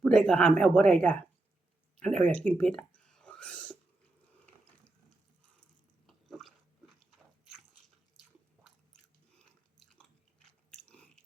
ผู้ใดก็ห้ามแอลบ่ได้จ้ะอันแอลอยากกินเผ็ด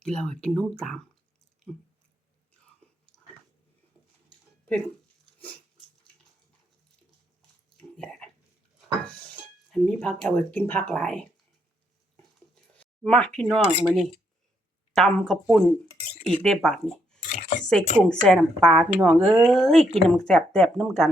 กินแล้วก็กินนมตามเผ็ดนี่แหละอันนี้ผักแอลก็กินผักหลาย มาพี่น้องมื้อนี้ตำข้าวปุ้นอีกได้บาดนี่ ใส่กุ้งแซ่น้ำปลาพี่น้องเอ้ยกินน้ำแซ่บแซ่บน้ำกัน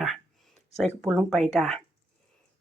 อะใส่ข้าวปุ้นลงไปจ้า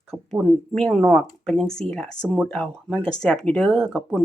ข้าวปุ้นเมี่ยงนอกเป็นจังซี่ละสมมุติเอามันก็แซ่บอยู่เด้อข้าวปุ้น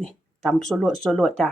นี่ตำสลัวสลัวจ้า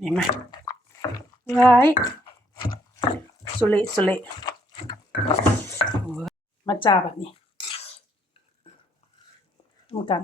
นี่มาไว้สุเลสุเลมาจ้าแบบนี้เหมือนกัน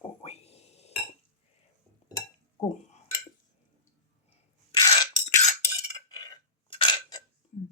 โอ้ย กุ้ง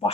บ้า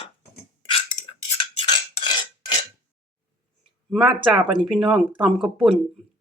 มาจ้าปานนี้พี่น้องตำกระปุ่น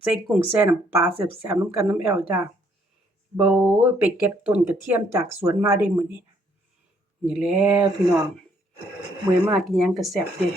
ใส่กุ้งแซ่น้ำปลาแซ่บๆน้ำกันน้ำแอวจ้าโบไปเก็บต้นกระเทียมจากสวนมาได้มื้อนี้นี่แหละพี่น้องมื้อมากินหยังก็แซ่บเด้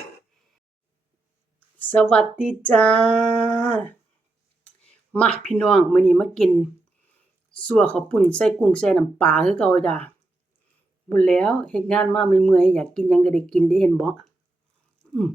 สวัสดีจ้า มาพี่น้องมื้อนี้มากินซั่วข้าวปุ้นใส่กุ้งใส่น้ำปลาคือเก่าจ้าบุญแล้วเฮ็ดงานมาเมื่อยๆอยากกินหยังก็ได้กินได้เห็นบ่อืม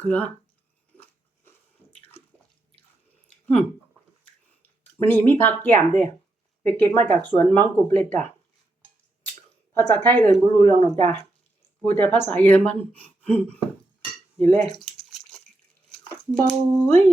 เกลืออืมมื้อนี้มีผักแก้มเด้ไปเก็บมาจากสวนมังกุเปล็ดจ้ะภาษาไทยเอิ้นบ่รู้เรื่องหรอกจ้ะพูดแต่ภาษาเยอรมันนี่แหละบ่เว้ย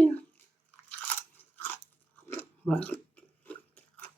ว่า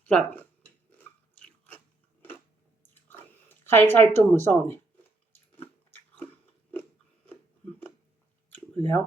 ครับใครใครจุ่มหมูสองนี่ แล้ว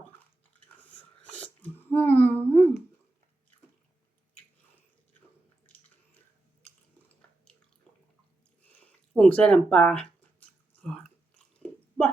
กุ้งใส่น้ำปลาบ้า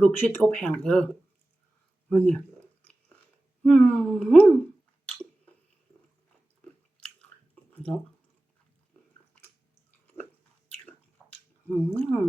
ลูกชิดอบแห้งเด้อมันเนี่ยอืมอืม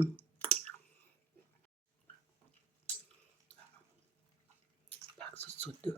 ผัก สดๆเด้อ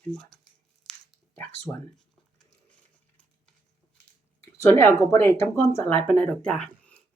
เห็นบ่จากสวน ส่วนแอลก็บ่ได้ทำความสะอาดปานใดดอกจ้ะ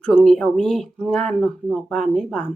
ช่วงนี้แอลมีงานเนาะนอกบ้านในบ้าน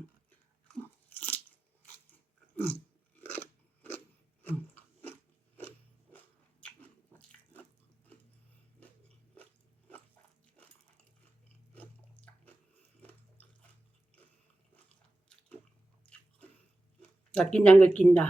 อยากกินยังก็กินจ้ะ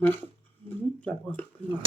ฮะจับบ่พี่น้อง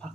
ผัก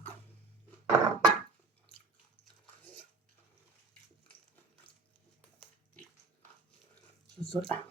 สดๆ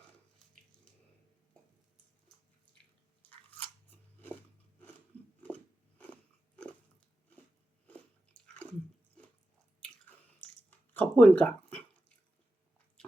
ขอบคุณกะ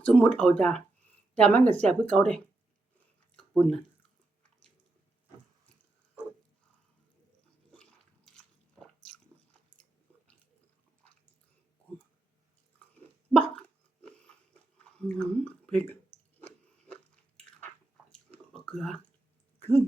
สมมุติเอาจ้ะจ้ะมันก็แซ่บคือเก่าเด้ คุณนะบ้าอืมเผ็ดบักเกลือขึ้น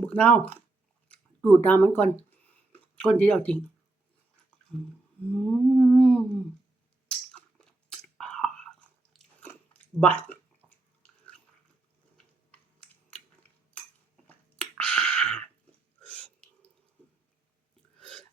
บักเน่าดูดน้ำมันก่อนก่อนที่จะเอาทิ้งอืม บ้า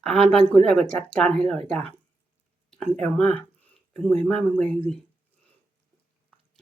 อาหารตอนคุณแอลก็จัดการให้เราเลยจ้ะอันแอลมาเป็นเมื่อยมากเป็นเมื่อยจังสิ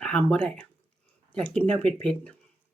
หามบ่ได้ อยากกินแนวเผ็ด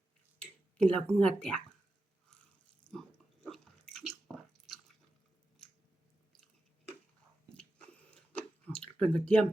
ๆ กินแล้วก็เงือแตกเป็นกระเทียม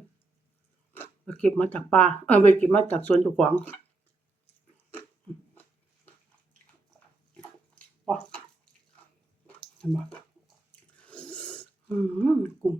ไปเก็บมาจากป่าเออไปเก็บมาจากสวนเจ้าของป่ะเห็นไหมอืมกุ้ง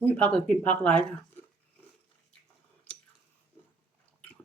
นี่พักก็กินพักหลายค่ะ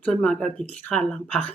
ส่วนมากก็จะขี้ข้านล้างผัก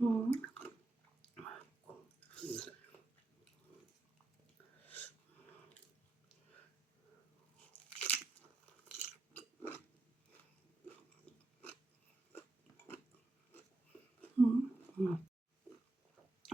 อืม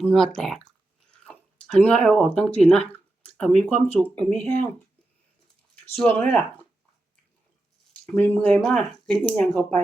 เหงื่อแตกหันเหงื่อเอาออกตั้งจีนะเอามีความสุขเอามีแห้งช่วงเลยล่ะมีเมื่อยมากกินอีหยังเข้าไป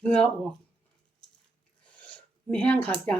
เหงื่อออก มีแห้งขาดจ้า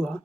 เกลือ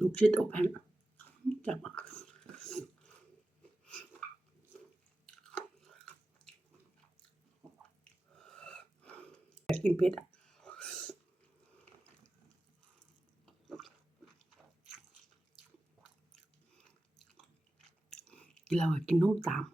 ลูกชิดอบแห้งจับมาอยา กกินเผ็ดอะกินแล้วก็กินนมตาม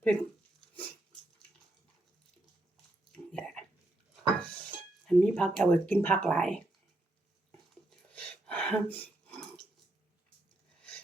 เพิ่นนี่แหละอันนี้พักเอาไว้กินผักหลาย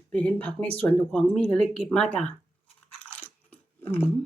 ไปเห็นผักในสวนเจ้าของมีก็เลยเก็บมาจ้ะอืม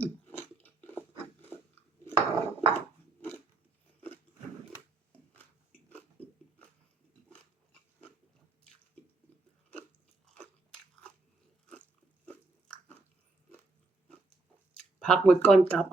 พักไว้ก่อนกลับ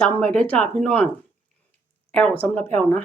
จำไว้เด้จ้าพี่น้องแอลสำหรับแอลนะ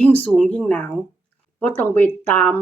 ยิ่งสูงยิ่งหนาวก็ต้องไปตาม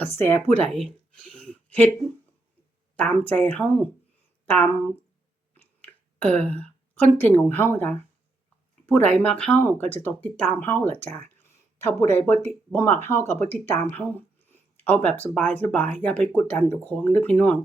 กระแสผู้ใดเฮ็ดตามใจเฮาตาม เอ่อคอนเทนต์ของเฮาจ้ะ ผู้ใดมักเฮาก็จะต้องติดตามเฮาล่ะจ้ะถ้าผู้ใดบ่ติบ่มักเฮาก็บ่ติดตามเฮาเอาแบบสบายๆอย่าไปกดดันเจ้าของเด้อพี่น้อง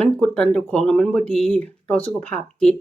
มันกดดันเจ้าของอะมันบ่ดี ต่อสุขภาพจิต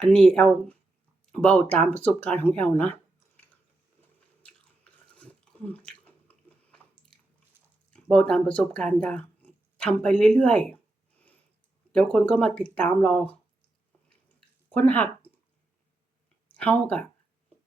อันนี้แอลเว้าตามประสบการณ์ของแอลนะเว้าตามประสบการณ์จ้ะทำไปเรื่อยๆ เดี๋ยวคนก็มาติดตามเรา คนฮักเฮาก็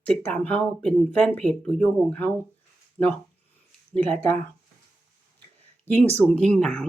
ติดตามเฮาเป็นแฟนเพจตัวยงของเฮาเนาะนี่แหละจ้ะยิ่งสูงยิ่งหนาว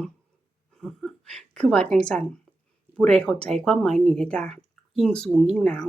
คือว่าจังซั่นผู้ใดเข้าใจความหมายนี้เด้อจ้ะยิ่งสูงยิ่งหนาว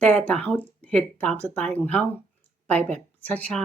แต่ถ้าเฮาเฮ็ดตามสไตล์ของเฮาไปแบบช้า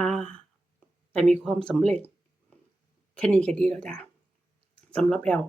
ๆแต่มีความสำเร็จแค่นี้ก็ดีแล้วจ้ะสำหรับแอล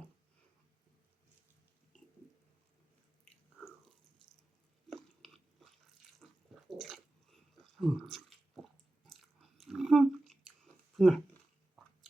อืม อือน่ะ เ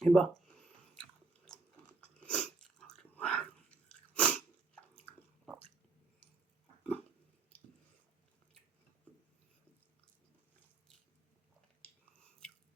ห็นบ่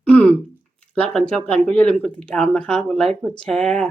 อืมรักกันชอบกันก็อย่าลืมกดติดตามนะคะ กดไลค์ กดแชร์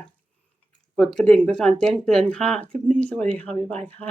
กดกระดิ่งเพื่อการแจ้งเตือนค่ะ คลิปนี้สวัสดีค่ะ บ๊ายบายค่ะ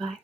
บาย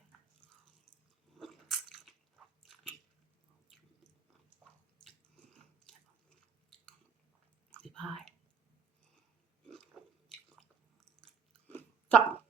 Tack!